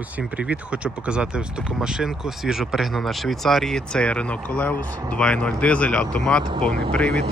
Усім привіт! Хочу показати ось таку машинку, свіжо пригнана Швейцарії. Це є Renault Coleus 2.0 дизель, автомат, повний привід,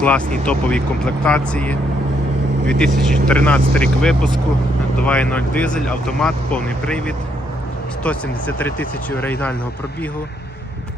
класній топовій комплектації. 2013 рік випуску, 2.0 дизель, автомат, повний привід, 173 тисячі оригінального пробігу,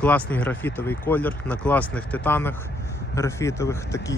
класний графітовий колір на класних титанах графітових. Такі,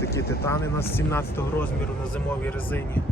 такі титани у нас 17 розміру на зимовій резині.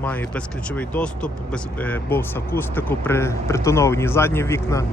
Має безключовий доступ, без е, Bose акустику, при, притоновані задні вікна,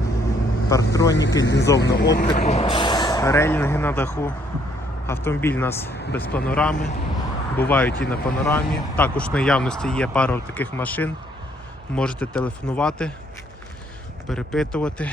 парктроніки, лінзовну оптику, рельнги на даху. Автомобіль у нас без панорами, бувають і на панорамі. Також в наявності є пара таких машин. Можете телефонувати, перепитувати,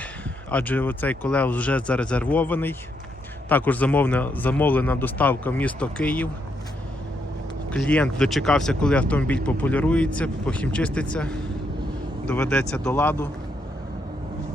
адже оцей колеус вже зарезервований. Також замовлена, замовлена доставка в місто Київ. Клієнт дочекався, коли автомобіль пополірується, похімчиститься, доведеться до ладу.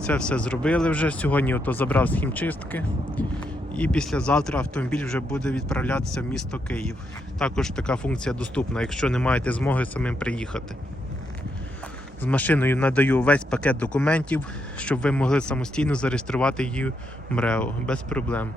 Це все зробили вже. Сьогодні ото забрав з хімчистки. І післязавтра автомобіль вже буде відправлятися в місто Київ. Також така функція доступна, якщо не маєте змоги самим приїхати. З машиною надаю весь пакет документів, щоб ви могли самостійно зареєструвати її в МРЕО без проблем.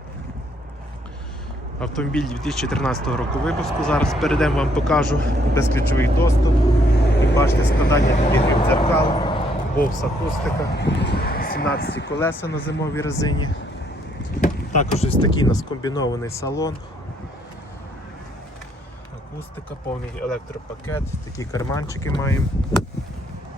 Автомобіль 2013 року випуску. Зараз перейдемо вам покажу безключовий доступ. Як бачите, складання підігрів дзеркал, бовс акустика, 17 колеса на зимовій резині. Також ось такий у нас комбінований салон. Акустика, повний електропакет, такі карманчики маємо.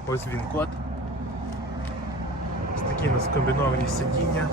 Ось він код. Ось такі у нас комбіновані сидіння.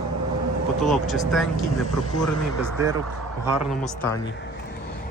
Потолок чистенький, не прокурений, без дирок, в гарному стані.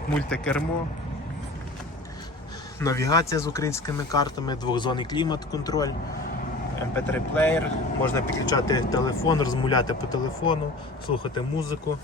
Мультикермо, навігація з українськими картами, двохзонний клімат-контроль, MP3 плеєр, можна підключати телефон, розмовляти по телефону, слухати музику.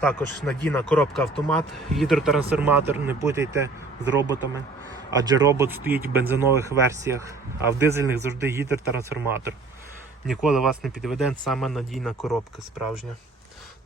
Також надійна коробка автомат, гідротрансформатор, не путайте з роботами, адже робот стоїть в бензинових версіях, а в дизельних завжди гідротрансформатор. Ніколи вас не підведе саме надійна коробка справжня.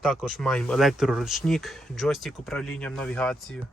Також маємо електроручник, джойстик управлінням навігацією.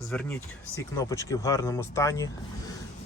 Зверніть всі кнопочки в гарному стані.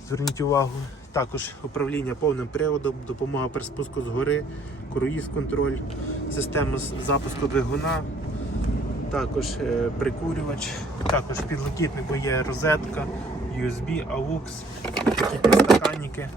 Зверніть увагу. Також управління повним приводом, допомога при спуску з гори, круїз контроль, система запуску двигуна, також е, прикурювач, також в підлокітнику є розетка, USB, AUX, такі підстаканники.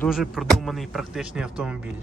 Дуже продуманий практичний автомобіль.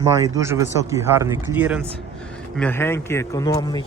Має дуже високий гарний кліренс, м'ягенький, економний,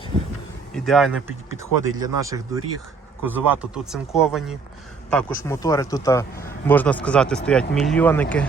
ідеально підходить для наших доріг. Кузова тут оцинковані. Також мотори тут, можна сказати, стоять мільйонники.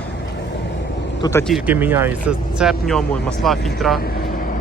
Тут тільки міняється цеп ньому, масла, фільтра,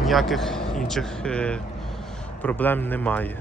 ніяких інших е, проблем немає.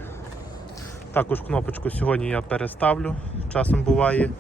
Також кнопочку сьогодні я переставлю. Часом буває.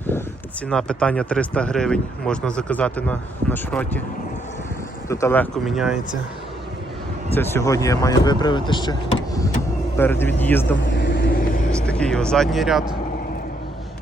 Ціна питання 300 гривень. Можна заказати на, на шроті. Тут легко міняється. Це сьогодні я маю виправити ще перед від'їздом. Ось такий його задній ряд.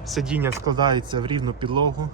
Сидіння складається в рівну підлогу.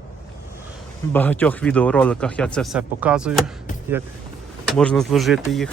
В багатьох відеороликах я це все показую, як можна зложити їх.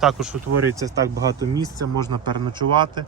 Також утворюється так багато місця, можна переночувати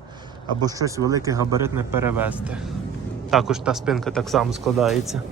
або щось велике габаритне перевезти. Також та спинка так само складається.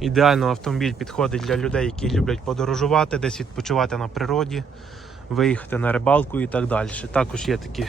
Ідеально автомобіль підходить для людей, які люблять подорожувати, десь відпочивати на природі, виїхати на рибалку і так далі. Також є такі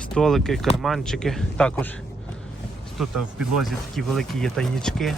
столики, карманчики. Також тут в підлозі такі великі є тайнички.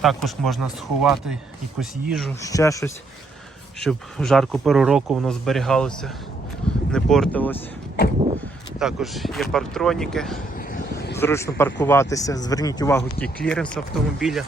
Також можна сховати якусь їжу, ще щось, щоб в жарку пору року воно зберігалося, не портилось. Також є парктроніки, зручно паркуватися. Зверніть увагу, який кліренс автомобіля.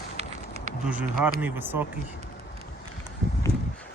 Дуже гарний, високий.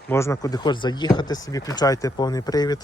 Можна куди хоч заїхати, собі включайте повний привід.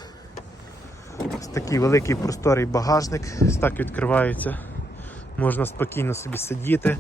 Ось такий великий просторий багажник, ось так відкривається. Можна спокійно собі сидіти,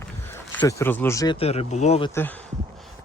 щось розложити, риболовити.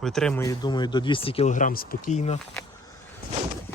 Витримує, думаю, до 200 кг спокійно.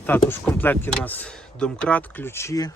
Також в комплекті у нас домкрат, ключі,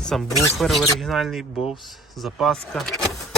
сам буфер оригінальний, бовс, запаска,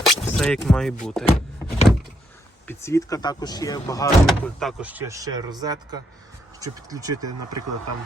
все як має бути. Підсвітка також є в багажнику, також є ще розетка, щоб підключити, наприклад, там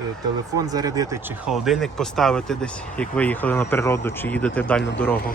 е, телефон зарядити чи холодильник поставити десь, як ви їхали на природу чи їдете в дальню дорогу.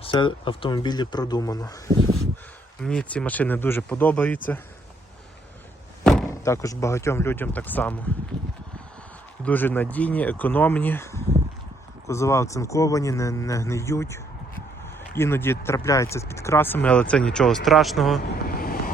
Все в автомобілі продумано. Мені ці машини дуже подобаються. Також багатьом людям так само. Дуже надійні, економні, кузова оцинковані, не, не гниють. Іноді трапляються з підкрасами, але це нічого страшного.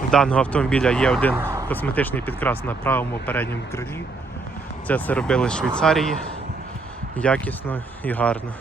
У даного автомобіля є один косметичний підкрас на правому передньому крилі. Це все робили в Швейцарії. Якісно і гарно.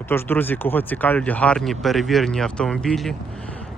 Отож, друзі, кого цікавлять гарні перевірені автомобілі,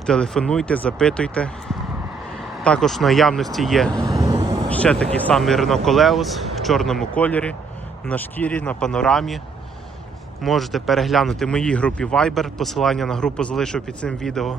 телефонуйте, запитуйте. Також в наявності є ще такий самий Renault Coleos в чорному кольорі, на шкірі, на панорамі. Можете переглянути в моїй групі Viber, посилання на групу залишу під цим відео.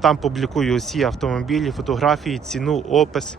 Там публікую усі автомобілі, фотографії, ціну, опис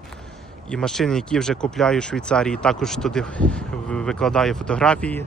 і машини, які вже купляю в Швейцарії. Також туди викладаю фотографії.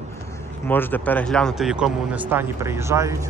Можете переглянути, в якому вони стані приїжджають.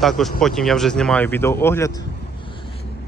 Також потім я вже знімаю відеоогляд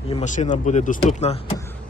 і машина буде доступна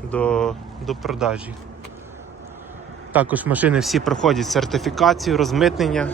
до, до продажі. Також машини всі проходять сертифікацію, розмитнення.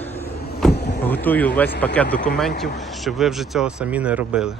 Готую весь пакет документів, щоб ви вже цього самі не робили.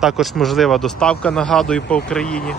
Також можлива доставка, нагадую, по Україні,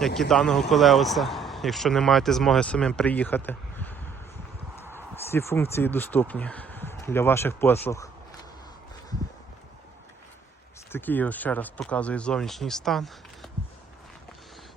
як і даного колеоса, якщо не маєте змоги самим приїхати. Всі функції доступні для ваших послуг. Такий ще раз показую зовнішній стан.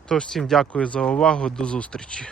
Тож всім дякую за увагу, до зустрічі.